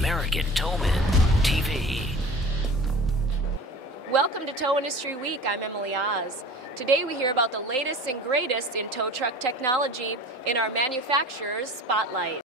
American Towman TV. Welcome to Tow Industry Week. I'm Emily Oz. Today we hear about the latest and greatest in tow truck technology in our manufacturer's spotlight.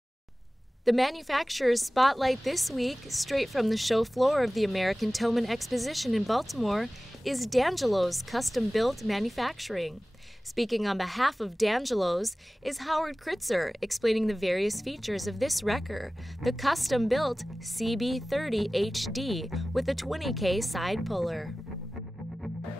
The manufacturer's spotlight this week, straight from the show floor of the American Towman Exposition in Baltimore, is D'Angelo's custom built manufacturing. Speaking on behalf of D'Angelo's is Howard Kritzer, explaining the various features of this wrecker, the custom built CB30 HD with a 20K side puller.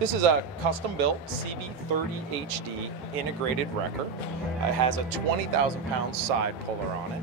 This is a custom built CB30 HD integrated wrecker. It has a 20,000 pound side puller on it.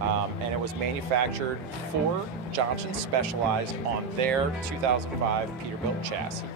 Um, and it was manufactured for Johnson Specialized on their 2005 Peterbilt chassis.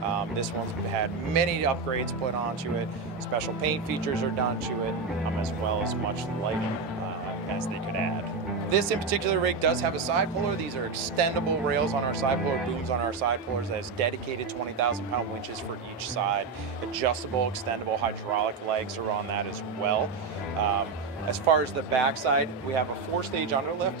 Um, this one's had many upgrades put onto it. Special paint features are done to it, um, as well as much lighting uh, as they could add. This in particular rig does have a side puller. These are extendable rails on our side puller, booms on our side pullers that has dedicated 20,000 pound winches for each side. Adjustable, extendable hydraulic legs are on that as well. Um, as far as the backside, we have a four-stage underlift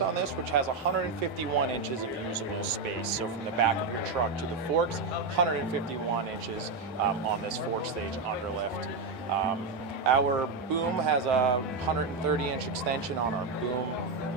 on this, which has 151 inches of usable space. So from the back of your truck to the forks, 151 inches um, on this four-stage underlift. Um, our boom has a 130-inch extension on our boom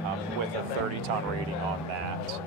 um, with a 30-ton rating on that.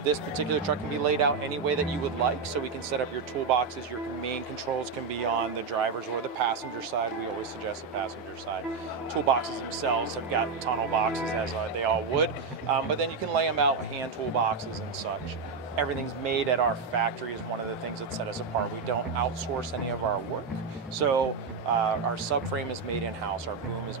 This particular truck can be laid out any way that you would like, so we can set up your toolboxes. Your main controls can be on the driver's or the passenger side. We always suggest the passenger side. Toolboxes themselves have got tunnel boxes, as uh, they all would, um, but then you can lay them out, hand toolboxes and such everything's made at our factory is one of the things that set us apart. We don't outsource any of our work. So uh, our subframe is made in-house, our boom is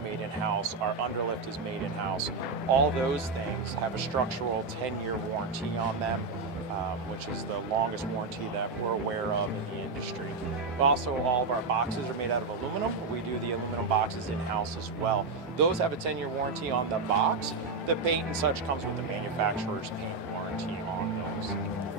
made in-house, our underlift is made in-house. All those things have a structural 10-year warranty on them, um, which is the longest warranty that we're aware of in the industry. But Also, all of our boxes are made out of aluminum. We do the aluminum boxes in-house as well. Those have a 10-year warranty on the box. The paint and such comes with the manufacturer's paint warranty on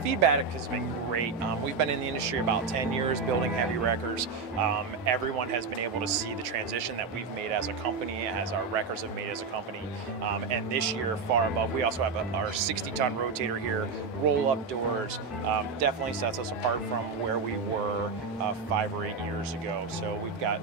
Feedback has been great. Um, we've been in the industry about 10 years building heavy wreckers. Um, everyone has been able to see the transition that we've made as a company, as our wreckers have made as a company. Um, and this year, far above, we also have a, our 60 ton rotator here, roll up doors. Um, definitely sets us apart from where we were uh, five or eight years ago. So we've got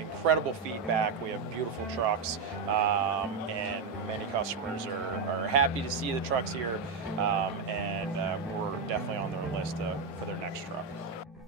incredible feedback. We have beautiful trucks, um, and many customers are, are happy to see the trucks here, um, and uh, we're definitely on their list uh, for their next truck.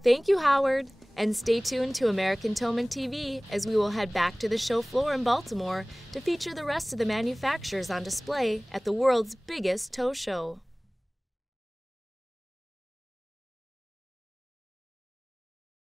Thank you, Howard. And stay tuned to American Towman TV as we will head back to the show floor in Baltimore to feature the rest of the manufacturers on display at the world's biggest tow show.